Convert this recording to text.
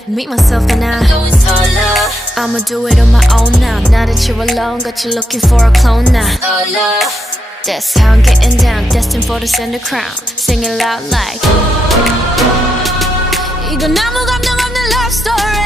gotta meet myself and I I'ma do it on my own now. Now that you're alone, got you looking for a clone now. That's how I'm getting down. Destined for the center crown. Sing it loud like love story.